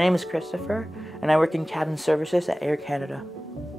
My name is Christopher, and I work in cabin services at Air Canada.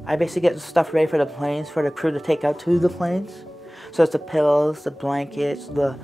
I basically get the stuff ready for the planes for the crew to take out to the planes. So it's the pillows, the blankets, the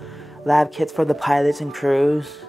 lab kits for the pilots and crews.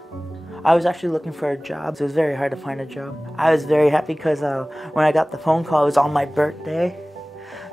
I was actually looking for a job, so it was very hard to find a job. I was very happy because uh, when I got the phone call, it was on my birthday.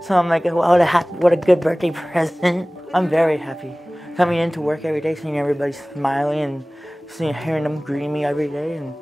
So I'm like, what a, happy, what a good birthday present. I'm very happy. Coming into work every day, seeing everybody smiling and seeing, hearing them greeting me every day and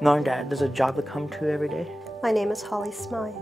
knowing that there's a job to come to every day. My name is Holly Smy.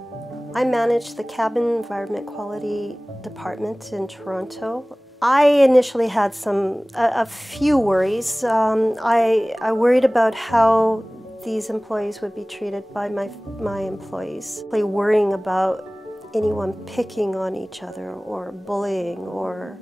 I manage the Cabin Environment Quality Department in Toronto. I initially had some, a, a few worries. Um, I, I worried about how these employees would be treated by my, my employees. Like worrying about anyone picking on each other or bullying or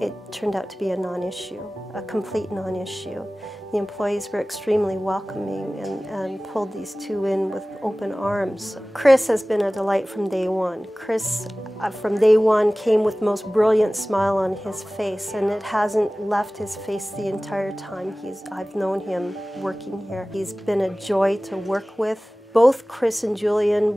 it turned out to be a non-issue, a complete non-issue. The employees were extremely welcoming and, and pulled these two in with open arms. Chris has been a delight from day one. Chris, uh, from day one, came with most brilliant smile on his face, and it hasn't left his face the entire time he's, I've known him working here. He's been a joy to work with both Chris and Julian,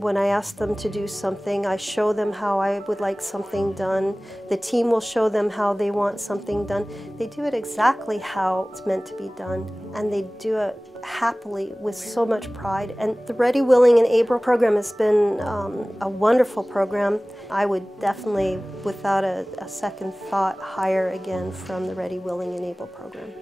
when I ask them to do something, I show them how I would like something done. The team will show them how they want something done. They do it exactly how it's meant to be done, and they do it happily with so much pride. And the Ready, Willing, and Able program has been um, a wonderful program. I would definitely, without a, a second thought, hire again from the Ready, Willing, and Able program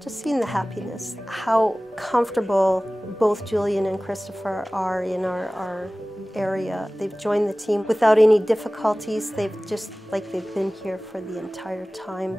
just seeing the happiness, how comfortable both Julian and Christopher are in our, our area. They've joined the team without any difficulties. They've just like they've been here for the entire time.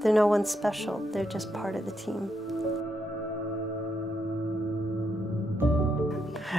They're no one special, they're just part of the team.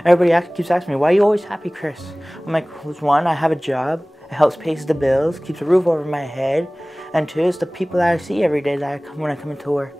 Everybody keeps asking me, why are you always happy, Chris? I'm like, one, I have a job. It helps pay the bills, keeps a roof over my head. And two, it's the people that I see every day that I come when I come into work.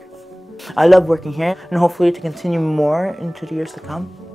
I love working here and hopefully to continue more into the years to come.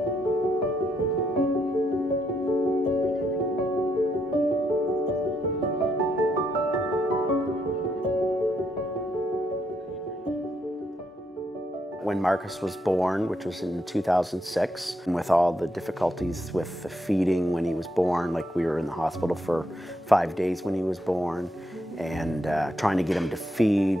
When Marcus was born, which was in 2006, with all the difficulties with the feeding when he was born, like we were in the hospital for five days when he was born, and uh, trying to get him to feed,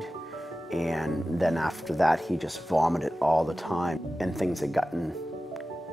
and then after that he just vomited all the time, and things had gotten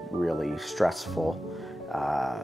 really stressful. Uh,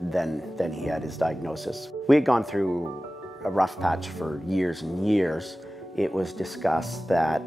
then, then he had his diagnosis. We had gone through a rough patch for years and years. It was discussed that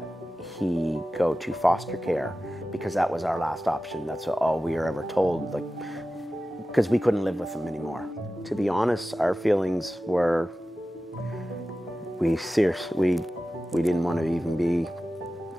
he go to foster care because that was our last option. That's all we were ever told, like, because we couldn't live with him anymore. To be honest, our feelings were we seriously we we didn't want to even be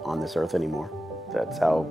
on this earth anymore. That's how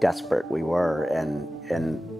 desperate we were, and and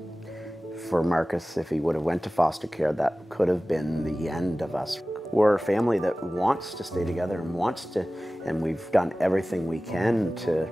for Marcus, if he would have went to foster care, that could have been the end of us. We're a family that wants to stay together and wants to, and we've done everything we can to,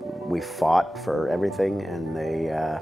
we fought for everything and they, uh,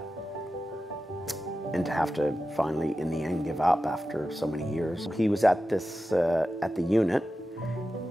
and to have to finally, in the end, give up after so many years. He was at this, uh, at the unit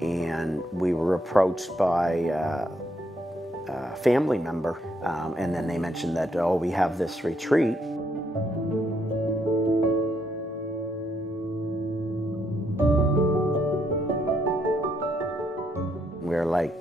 and we were approached by uh, a family member um, and then they mentioned that, oh, we have this retreat like,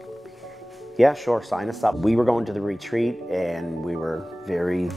yeah, sure, sign us up. We were going to the retreat and we were very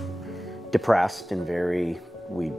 depressed and very, we,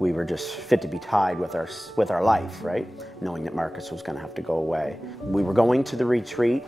we were just fit to be tied with our, with our life, right? Knowing that Marcus was gonna have to go away. We were going to the retreat,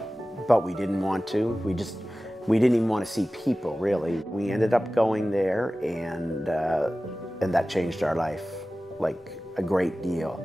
but we didn't want to. We just, we didn't even want to see people, really. We ended up going there and, uh, and that changed our life, like a great deal.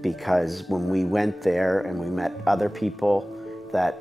Because when we went there and we met other people that,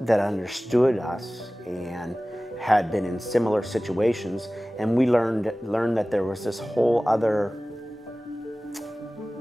that understood us and had been in similar situations, and we learned learned that there was this whole other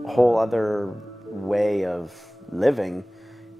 whole other way of living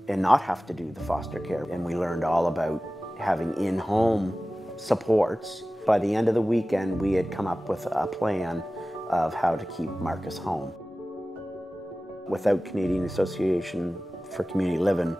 and not have to do the foster care. And we learned all about having in-home supports. By the end of the weekend, we had come up with a plan of how to keep Marcus home. Without Canadian Association for Community Living,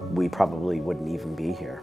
we probably wouldn't even be here.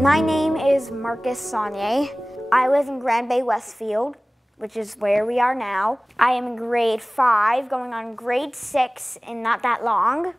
My name is Marcus Saunier. I live in Grand Bay, Westfield, which is where we are now. I am in grade five, going on grade six in not that long.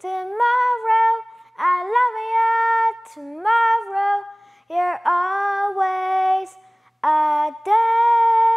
Tomorrow, I love you. Tomorrow, you're always a day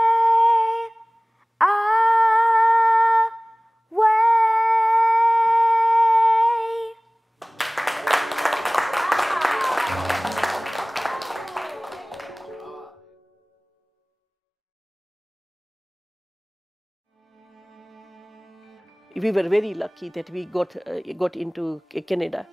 we were very lucky that we got, uh, got into Canada.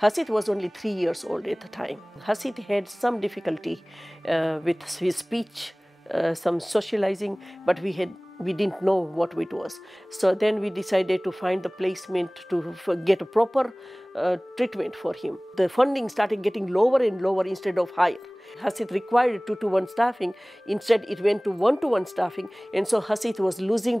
Hasit was only three years old at the time. Hasit had some difficulty uh, with his speech, uh, some socializing, but we had we didn't know what it was. So then we decided to find the placement to get a proper uh, treatment for him. The funding started getting lower and lower instead of higher. Hasit required two to one staffing, instead it went to one to one staffing, and so Hasit was losing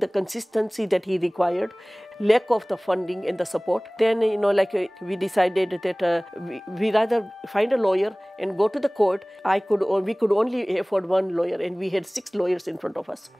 the consistency that he required, lack of the funding and the support. Then, you know, like uh, we decided that uh, we, we rather find a lawyer and go to the court. I could, or we could only afford one lawyer, and we had six lawyers in front of us.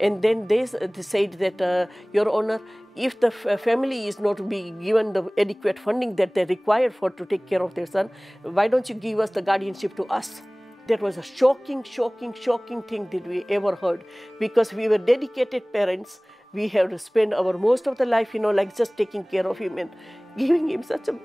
And then they, they said that, uh, Your Honor, if the f- family is not be given the adequate funding that they require for to take care of their son, why don't you give us the guardianship to us? That was a shocking, shocking, shocking thing that we ever heard because we were dedicated parents. We have to spend our most of the life, you know, like just taking care of him and giving him such a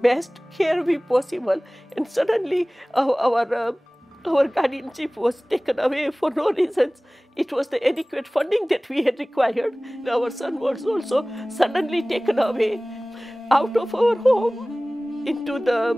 best care we possible. And suddenly our, our uh, our guardianship was taken away for no reasons. It was the adequate funding that we had required. Our son was also suddenly taken away out of our home into the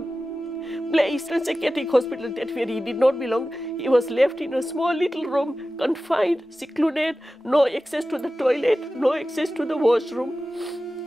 place, a psychiatric hospital that where he did not belong. He was left in a small little room, confined, secluded, no access to the toilet, no access to the washroom,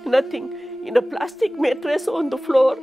nothing. In a plastic mattress on the floor.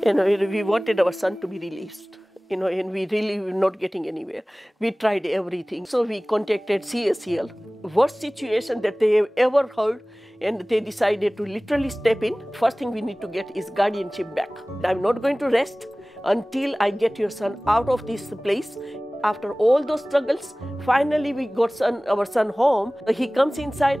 Know, we wanted our son to be released. You know, and we really were not getting anywhere. We tried everything. So we contacted CACL. Worst situation that they have ever heard, and they decided to literally step in. First thing we need to get is guardianship back. I'm not going to rest until I get your son out of this place. After all those struggles, finally we got son, our son home. He comes inside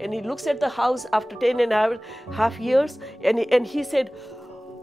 and he looks at the house after 10 and a half, years and, he- and he said,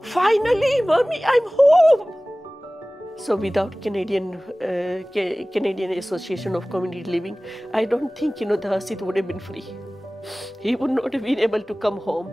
Finally, mommy, I'm home. So without Canadian uh, Ca- Canadian Association of Community Living, I don't think you know the Hasit would have been free. He would not have been able to come home.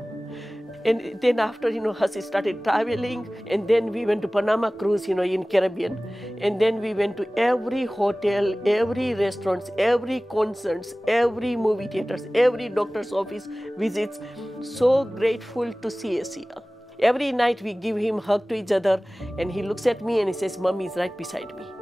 And then after you know Hasit started traveling, and then we went to Panama cruise, you know, in Caribbean, and then we went to every hotel, every restaurants, every concerts, every movie theaters, every doctor's office visits. So grateful to CACL. Every night we give him hug to each other, and he looks at me and he says, "Mommy is right beside me."